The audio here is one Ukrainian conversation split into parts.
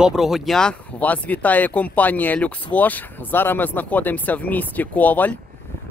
Доброго дня! Вас вітає компанія LuxWash. Зараз ми знаходимося в місті Коваль.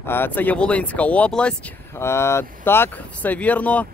Е, Це є Волинська область. Е, Так, все вірно.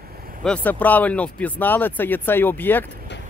Ви все правильно впізнали. Це є цей об'єкт,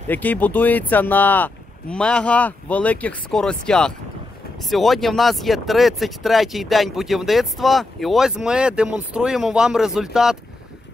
який будується на мега великих скоростях. Сьогодні в нас є 33-й день будівництва, і ось ми демонструємо вам результат.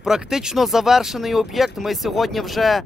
Практично завершений об'єкт. Ми сьогодні вже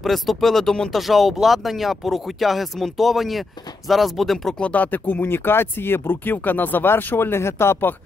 приступили до монтажа обладнання, порохотяги змонтовані. Зараз будемо прокладати комунікації, бруківка на завершувальних етапах.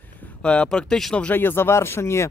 Е, Практично вже є завершені е,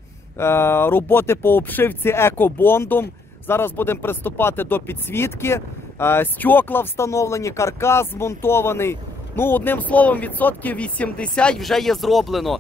роботи по обшивці екобондом. Зараз будемо приступати до підсвітки. Е, Стекла встановлені, каркас змонтований. Ну, одним словом, відсотків 80 вже є зроблено.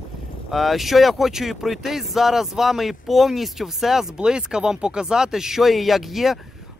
Що я хочу і пройтись зараз з вами і повністю все зблизька вам показати, що і як є.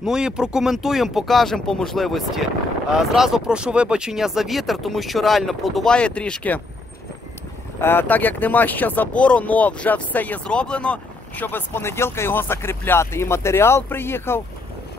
Ну і прокоментуємо, покажемо по можливості. Е, Зразу прошу вибачення за вітер, тому що реально продуває трішки. Е, Так як нема ще забору, але вже все є зроблено, щоб з понеділка його закріпляти. І матеріал приїхав.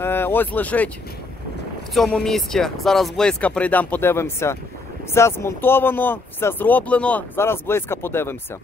Е, Ось лежить в цьому місці. Зараз близько прийдемо, подивимося. Все змонтовано, все зроблено. Зараз близько подивимося.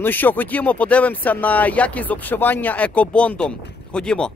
Ну що, ходімо, подивимося на якість обшивання екобондом. Ходімо.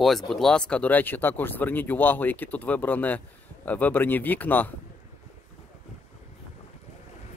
Ось, будь ласка, до речі, також зверніть увагу, які тут вибрані, е, вибрані вікна.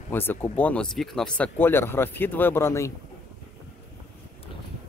Ось закубон, ось вікна, все колір, графіт вибраний.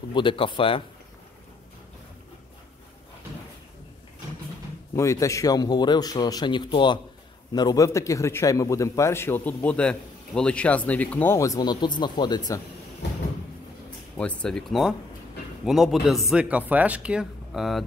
Тут буде кафе. Ну і те, що я вам говорив, що ще ніхто не робив таких речей, ми будемо перші. Отут буде величезне вікно, ось воно тут знаходиться. Ось це вікно. Воно буде з кафешки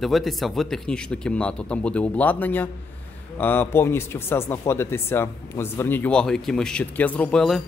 дивитися в технічну кімнату. Там буде обладнання, е, повністю все знаходитися. Ось зверніть увагу, які ми щитки зробили.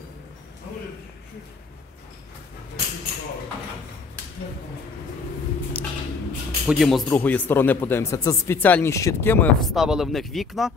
Ходімо з другої сторони, подивимося. Це спеціальні щитки. Ми вставили в них вікна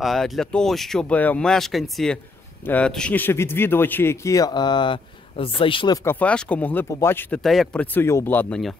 е, для того, щоб мешканці, е, точніше, відвідувачі, які е, зайшли в кафешку, могли побачити те, як працює обладнання.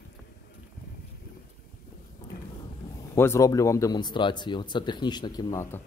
Ось зроблю вам демонстрацію. Це технічна кімната.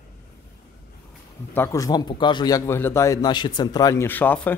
Також вам покажу, як виглядають наші центральні шафи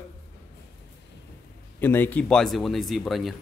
і на якій базі вони зібрані.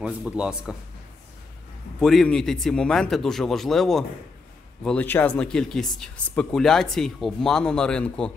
Ось, будь ласка. Порівнюйте ці моменти, дуже важливо. Величезна кількість спекуляцій, обману на ринку,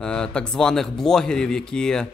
е, так званих блогерів, які е,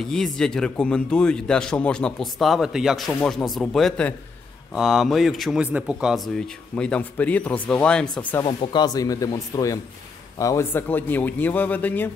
їздять, рекомендують, де що можна поставити, як що можна зробити. А ми їх чомусь не показують. Ми йдемо вперед, розвиваємося, все вам показуємо і демонструємо. А ось закладні одні виведені.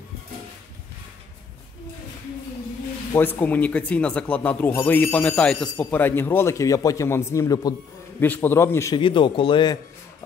Ось комунікаційна закладна друга. Ви її пам'ятаєте з попередніх роликів. Я потім вам знімлю більш подробніше відео, коли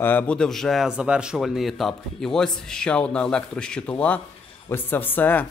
е, буде вже завершувальний етап. І ось ще одна електрощитова. Ось це все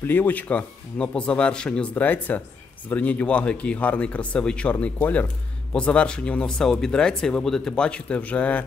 плівочка, воно по завершенню здреться. Зверніть увагу, який гарний, красивий чорний колір. По завершенню воно все обідреться, і ви будете бачити вже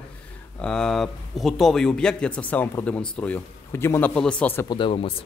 е, готовий об'єкт. Я це все вам продемонструю. Ходімо на пилисоси, подивимось.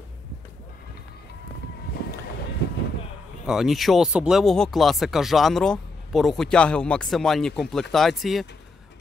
Нічого особливого, класика жанру, порохотяги в максимальній комплектації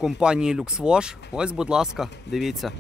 компанії LuxWash. Ось, будь ласка, дивіться.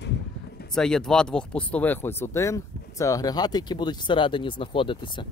Це є два двохпустових, ось один. Це агрегати, які будуть всередині знаходитися.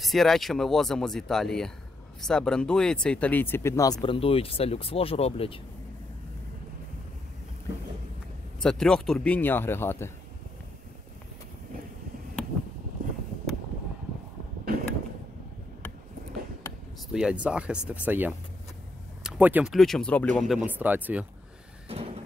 Всі речі ми возимо з Італії. Все брендується, італійці під нас брендують, все LuxWash роблять. Це трьохтурбінні агрегати. Стоять захисти, все є. Потім включимо, зроблю вам демонстрацію.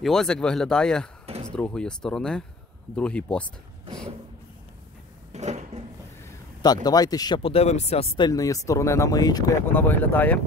І ось як виглядає з другої сторони другий пост. Так, давайте ще подивимося з тильної сторони на маєчку, як вона виглядає.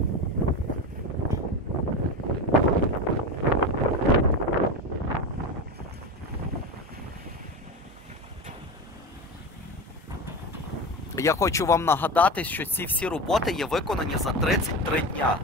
Я хочу вам нагадати, що ці всі роботи є виконані за 33 дня.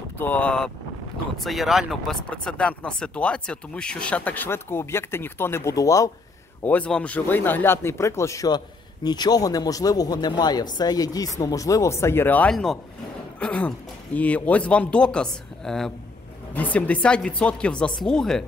Тобто ну, це є реально безпрецедентна ситуація, тому що ще так швидко об'єкти ніхто не будував. Ось вам живий наглядний приклад, що нічого неможливого немає. Все є дійсно можливо, все є реально. І ось вам доказ. Е, 80% заслуги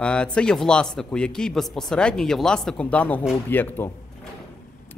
е, це є власнику, який безпосередньо є власником даного об'єкту.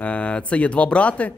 Е, Це є два брати.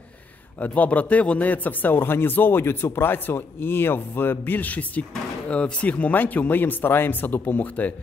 Е, Два брати вони це все організовують цю працю, і в більшості е, всіх моментів ми їм стараємося допомогти.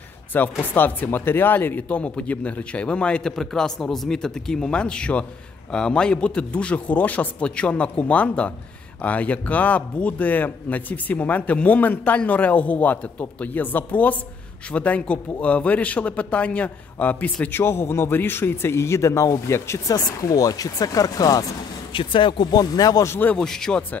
Це в поставці матеріалів і тому подібних речей. Ви маєте прекрасно розуміти такий момент, що е, має бути дуже хороша сплочена команда, е, яка буде на ці всі моменти моментально реагувати. Тобто є запрос, швиденько е, вирішили питання, після чого воно вирішується і їде на об'єкт. Чи це скло, чи це каркас, чи це екобонд, неважливо, що це.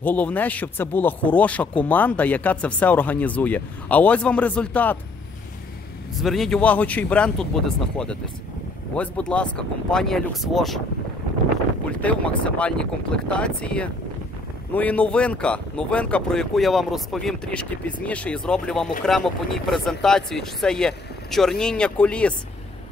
Головне, щоб це була хороша команда, яка це все організує. А ось вам результат. Зверніть увагу, чий бренд тут буде знаходитись. Ось, будь ласка, компанія LuxWash. Пульти в максимальній комплектації. Ну і новинка. Новинка, про яку я вам розповім трішки пізніше і зроблю вам окремо по ній презентацію. Це є чорніння коліс.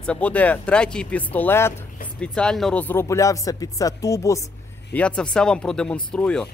Це буде третій пістолет. Спеціально розроблявся під це тубус. Я це все вам продемонструю.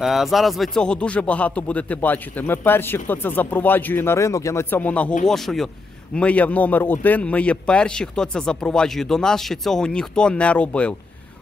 Е, Зараз ви цього дуже багато будете бачити. Ми перші, хто це запроваджує на ринок, я на цьому наголошую. Ми є номер один, ми є перші, хто це запроваджує. До нас ще цього ніхто не робив.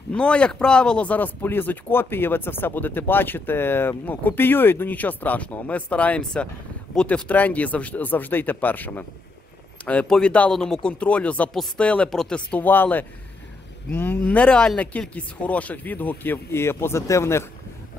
Ну, як правило, зараз полізуть копії, ви це все будете бачити. Ну, копіюють, ну нічого страшного. Ми стараємося бути в тренді і завжди, завжди йти першими. Е, По віддаленому контролю запустили, протестували. Нереальна кількість хороших відгуків і позитивних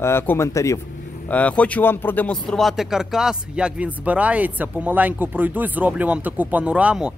е, коментарів. Е, хочу вам продемонструвати каркас, як він збирається. Помаленьку пройдусь, зроблю вам таку панораму.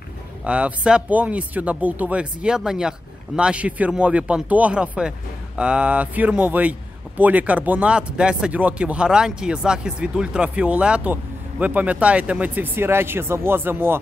Е, все повністю на болтових з'єднаннях. Наші фірмові пантографи, е, фірмовий полікарбонат, 10 років гарантії, захист від ультрафіолету. Ви пам'ятаєте, ми ці всі речі завозимо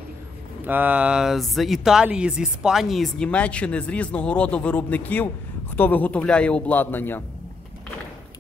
з Італії, з Іспанії, з Німеччини, з різного роду виробників, хто виготовляє обладнання.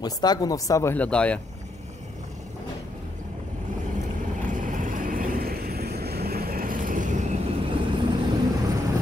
Ось так воно все виглядає.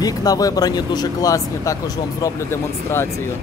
Вікна вибрані дуже класні, також вам зроблю демонстрацію.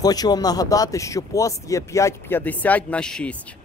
Хочу вам нагадати, що пост є 5,50 на 6.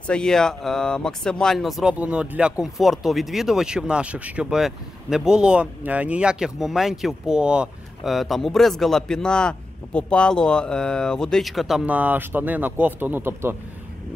Це є е, максимально зроблено для комфорту відвідувачів наших, щоб не було е, ніяких моментів по е, там убризгала піна, попало е, водичка там на штани, на кофту. Ну тобто,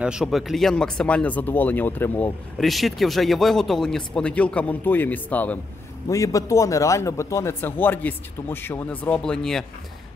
щоб клієнт максимальне задоволення отримував. Решітки вже є виготовлені, з понеділка монтуємо і ставимо. Ну і бетони, реально бетони це гордість, тому що вони зроблені е,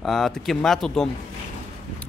таким методом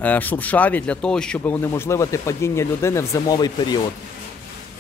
е, шуршаві для того, щоб унеможливити падіння людини в зимовий період.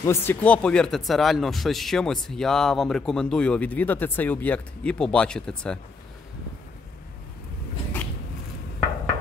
Ну, стекло, повірте, це реально щось з чимось. Я вам рекомендую відвідати цей об'єкт і побачити це.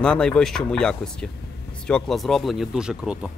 На найвищому якості. Стекла зроблені дуже круто.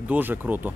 Дуже круто.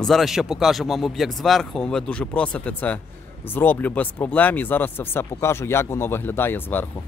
Зараз ще покажу вам об'єкт зверху. Ви дуже просите це. Зроблю без проблем. І зараз це все покажу, як воно виглядає зверху.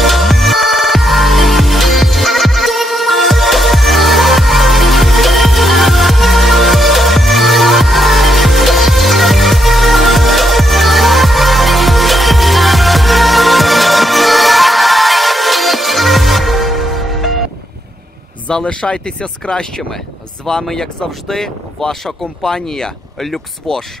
Залишайтеся з кращими. З вами, як завжди, ваша компанія LuxWash.